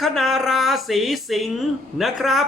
คนาราศีสิงห์นะครับ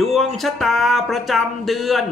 ดวงชะตาประจำเดือน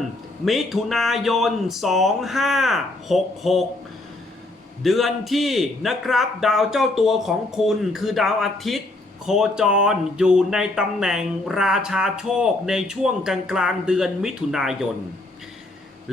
มิถุนายน 2566 เดือนที่นะครับดาวเจ้าตัวของคุณคือดาวอาทิตย์ โคจรอยู่ในตำแหน่งราชาโชคในช่วงกลางกลางเดือนมิถุนายน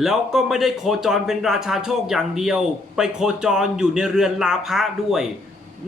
แล้วก็ไม่ได้โคจรเป็นราชาโชคอย่างเดียว ไปโคจรอยู่ในเรือนลาภะด้วย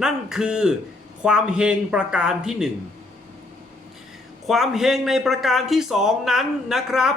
นั่นคือ ความเฮงประการที่หนึ่งความเฮงในประการที่สองนั้นนะครับ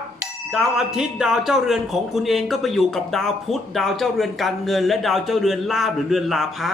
ดาวอาทิตย์ดาวเจ้าเรือนของคุณเองก็ไปอยู่กับดาวพุธ ดาวเจ้าเรือนการเงิน และดาวเจ้าเรือนลาบหรือเรือนลาภะ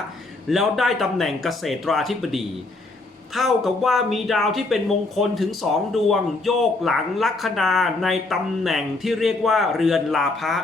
แล้วได้ตำแหน่งเกษตราธิบดี เท่ากับว่ามีดาวที่เป็นมงคลถึงสองดวง โยกหลังลัคนาในตำแหน่งที่เรียกว่าเรือนลาภะ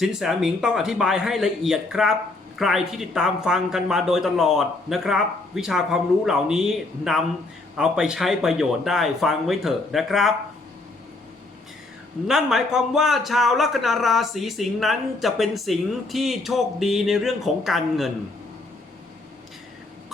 สินแสหมิงต้องอธิบายให้ละเอียดครับ ใครที่ติดตามฟังกันมาโดยตลอดนะครับ วิชาความรู้เหล่านี้นำเอาไปใช้ประโยชน์ได้ฟังไว้เถอะนะครับ นั่นหมายความว่าชาวลัคนาราศีสิงห์นั้นจะเป็นสิงห์ที่โชคดีในเรื่องของการเงิน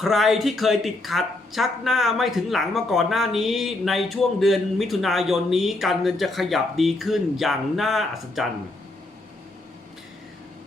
ใครที่เคยติดขัดชักหน้าไม่ถึงหลังมาก่อนหน้านี้ในช่วงเดือนมิถุนายนนี้การเงินจะขยับดีขึ้นอย่างน่าอัศจรรย์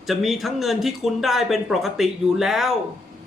จะมีทั้งเงินที่คุณได้เป็นปกติอยู่แล้ว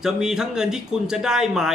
จะมีทั้งเงินที่คุณจะได้ใหม่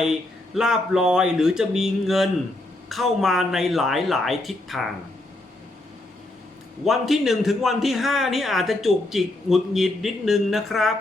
ลาบลอยหรือจะมีเงินเข้ามาในหลายหลายทิศทาง วันที่หนึ่งถึงวันที่ห้านี้อาจจะจุกจิกหงุดหงิดนิดนึงนะครับ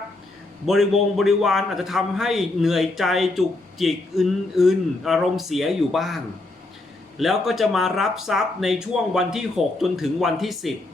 บริวงบริวารอาจจะทำให้เหนื่อยใจจุกจิกอื่นๆอารมณ์เสียอยู่บ้าง แล้วก็จะมารับทรัพย์ในช่วงวันที่ 6 จนถึงวันที่ 10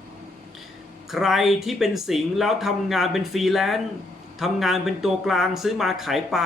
ใครที่เป็นสิงห์แล้วทำงานเป็นฟรีแลนซ์ทำงานเป็นตัวกลางซื้อมาขายไป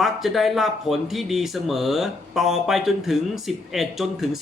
มักจะได้ลาบผลที่ดีเสมอ ต่อไปจนถึง 11 จนถึง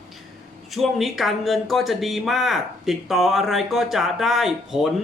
15 ช่วงนี้การเงินก็จะดีมาก ติดต่ออะไรก็จะได้ผล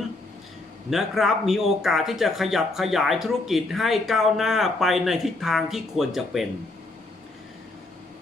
นะครับ มีโอกาสที่จะขยับขยายธุรกิจให้ก้าวหน้าไปในทิศทางที่ควรจะเป็น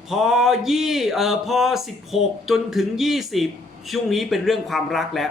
พอยี่เอ่อพอ 16 จนถึง 20 ช่วงนี้เป็นเรื่องความรักแล้ว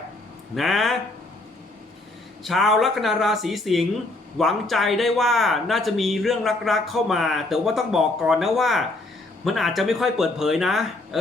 นะ ชาวลัคนาราศีสิงห์หวังใจได้ว่าน่าจะมีเรื่องรักๆเข้ามา แต่ว่าต้องบอกก่อนนะว่า มันอาจจะไม่ค่อยเปิดเผยนะ เอ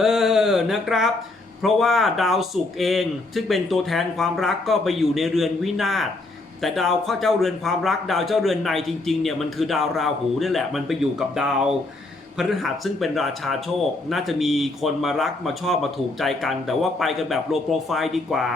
อนะครับ เพราะว่าดาวศุกร์เอง ซึ่งเป็นตัวแทนความรักก็ไปอยู่ในเรือนวินาศแต่ดาวข้าเจ้าเรือนความรัก ดาวเจ้าเรือนในจริงๆเนี่ยมันคือดาวราหูนี่แหละ มันไปอยู่กับดาว พฤหัสซึ่งเป็นราชาโชค น่าจะมีคนมารักมาชอบมาถูกใจกัน แต่ว่าไปกันแบบโลโปรไฟล์ดีกว่า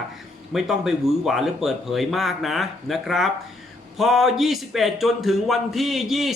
ไม่ต้องไปหวือหวาหรือเปิดเผยมากนะนะครับ พอ 21 จนถึงวันที่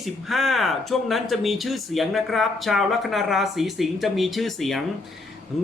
25 ช่วงนั้นจะมีชื่อเสียงนะครับ ชาวลัคนาราศีสิงห์จะมีชื่อเสียง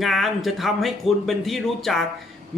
งานจะทำให้คุณเป็นที่รู้จัก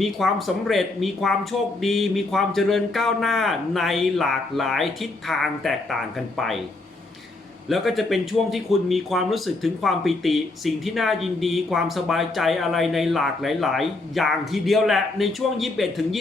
มีความสำเร็จมีความโชคดี มีความเจริญก้าวหน้าในหลากหลายทิศทางแตกต่างกันไป แล้วก็จะเป็นช่วงที่คุณมีความรู้สึกถึงความปิติ สิ่งที่น่ายินดีความสบายใจอะไรในหลากหลาย ๆ อย่างทีเดียวแหละในช่วง 21 ถึง 25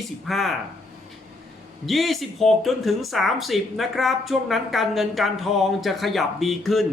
26 จนถึง 30 นะครับ ช่วงนั้นการเงินการทองจะขยับดีขึ้น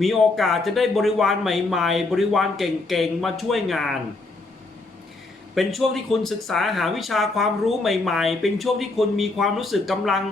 มีโอกาสจะได้บริวารใหม่ ๆ บริวารเก่ง ๆ มาช่วยงาน เป็นช่วงที่คุณศึกษาหาวิชาความรู้ใหม่ ๆ เป็นช่วงที่คุณมีความรู้สึกกำลัง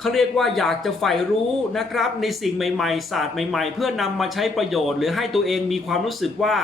เขาเรียกว่าอยากจะใฝ่รู้นะครับในสิ่งใหม่ ๆ ศาสตร์ใหม่ ๆ เพื่อนำมาใช้ประโยชน์ หรือให้ตัวเองมีความรู้สึกว่า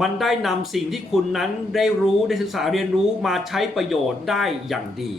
มันได้นำสิ่งที่คุณนั้นได้รู้ได้ศึกษาเรียนรู้มาใช้ประโยชน์ได้อย่างดี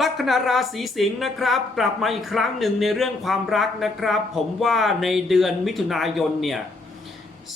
ลัคนาราศีสิงห์นะครับ กลับมาอีกครั้งหนึ่งในเรื่องความรักนะครับ ผมว่าในเดือนมิถุนายนเนี่ย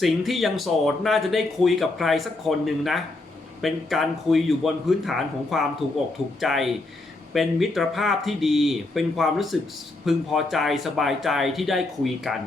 สิ่งที่ยังโสดน่าจะได้คุยกับใครสักคนหนึ่งนะ เป็นการคุยอยู่บนพื้นฐานของความถูกอกถูกใจ เป็นมิตรภาพที่ดี เป็นความรู้สึกพึงพอใจสบายใจที่ได้คุยกัน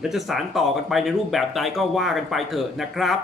และจะสารต่อกันไปในรูปแบบใดก็ว่ากันไปเถอะนะครับ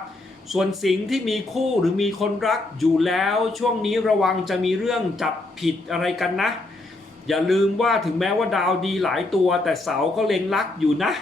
ส่วนสิ่งที่มีคู่หรือมีคนรักอยู่แล้วช่วงนี้ระวังจะมีเรื่องจับผิดอะไรกันนะ อย่าลืมว่าถึงแม้ว่าดาวดีหลายตัว แต่เสาก็เล็งลักอยู่นะ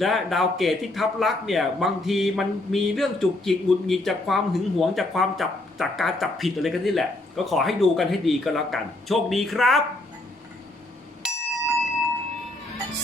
และดาวเกตที่ทับลักเนี่ยบางทีมันมีเรื่องจุกจิกหงุดหงิดจากความหึงหวงจากความจับจากการจับผิดอะไรกันนี่แหละ ก็ขอให้ดูกันให้ดีก็แล้วกัน โชคดีครับ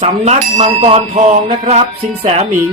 สำนักมังกรทองนะครับ สินแสหมิง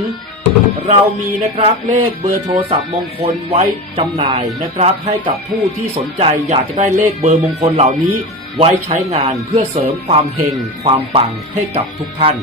เรามีนะครับเลขเบอร์โทรศัพท์มงคลไว้จำหน่ายนะครับ ให้กับผู้ที่สนใจอยากจะได้เลขเบอร์มงคลเหล่านี้ ไว้ใช้งานเพื่อเสริมความเฮงความปังให้กับทุกท่าน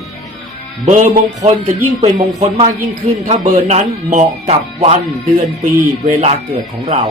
เบอร์มงคลจะยิ่งเป็นมงคลมากยิ่งขึ้น ถ้าเบอร์นั้นเหมาะกับวันเดือนปีเวลาเกิดของเรา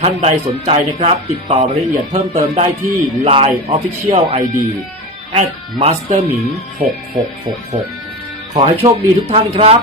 ท่านใดสนใจนะครับ ติดต่อรายละเอียดเพิ่มเติมได้ที่ Line Official ID at masterming 6666 ขอให้โชคดีทุกท่านครับ